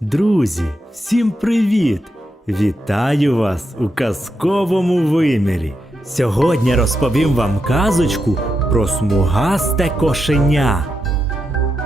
Друзі, всім привіт! Вітаю вас у казковому вимірі. Сьогодні розповім вам казочку про смугасте кошеня.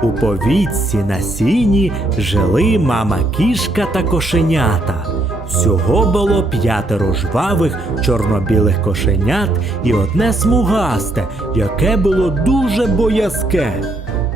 У повітці на сіні жили мама кішка та кошенята. Всього було п'ятеро жвавих чорно-білих кошенят і одне смугасте, яке було дуже боязке.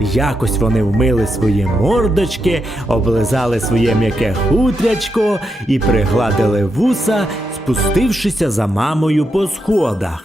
Якось вони вмили свої мордочки, облизали своє м'яке хутрячко і пригладили вуса, спустившися за мамою по сходах.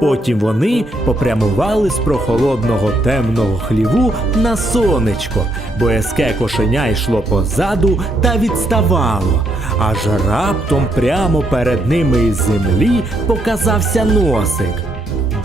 Потім вони попрямували з прохолодного темного хліву на сонечко, боязке кошеня йшло позаду та відставало. Аж раптом прямо перед ними із землі показався носик.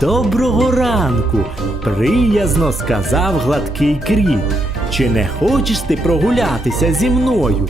Доброго ранку, приязно сказав гладкий кріт. Чи не хочеш ти прогулятися зі мною?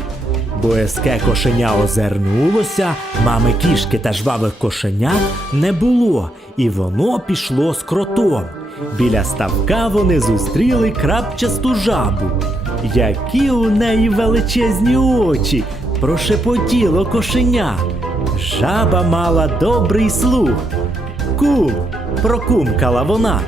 Боязке кошеня озирнулося, мами кішки та жвавих кошенят не було, і воно пішло з кротом. Біля ставка вони зустріли крапчасту жабу. Які у неї величезні очі, прошепотіло кошеня. Жаба мала добрий слух. Кум, прокумкала вона.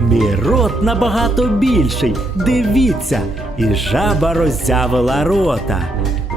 Мій рот набагато більший. Дивіться, і жаба роззявила рота.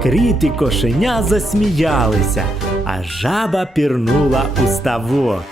Кріт і кошеня засміялися, а жаба пірнула у ставок.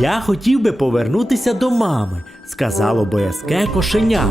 Я хотів би повернутися до мами, сказало боязке кошеня,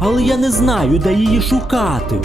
але я не знаю, де її шукати.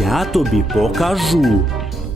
Я тобі покажу.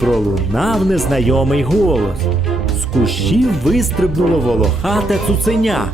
Пролунав незнайомий голос. З кущів вистрибнуло волохате цуценя.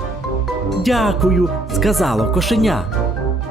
Дякую, сказало кошеня.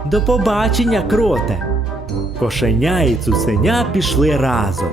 До побачення, кроте. Кошеня і цуценя пішли разом.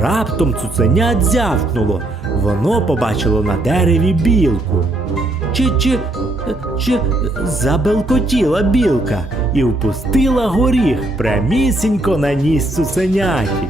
Раптом цуценя дзявкнуло. Воно побачило на дереві білку. Чи чи, чи забелкотіла білка і впустила горіх прямісінько на ніс цуценяті.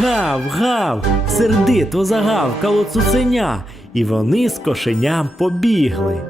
Гав, гав, сердито загавкало цуценя, і вони з кошеням побігли.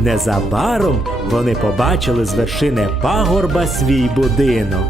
Незабаром вони побачили з вершини пагорба свій будинок.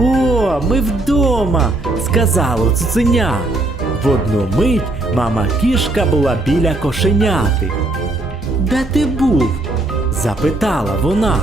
О, ми вдома, сказало цуценя. В одну мить мама кішка була біля кошеняти. Де ти був? запитала вона.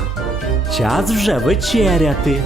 Час вже вечеряти.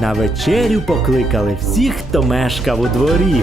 На вечерю покликали всіх, хто мешкав у дворі.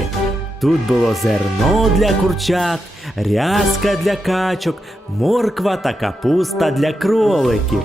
Тут було зерно для курчат, рязка для качок, морква та капуста для кроликів.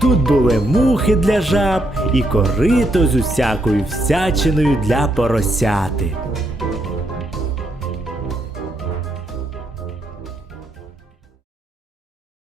Тут були мухи для жаб і корито з усякою всячиною для поросяти.